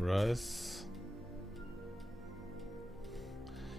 Rise.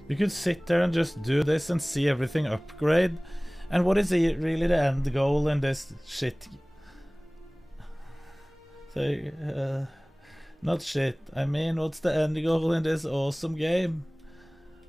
You could sit there and just do this and see everything upgrade. And what is really the end goal in this shit? So, uh, not shit. I mean, what's the end goal in this awesome game?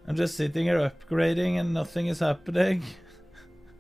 I'm just sitting here upgrading and nothing is happening.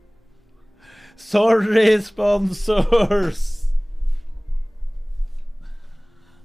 Sorry, sponsors!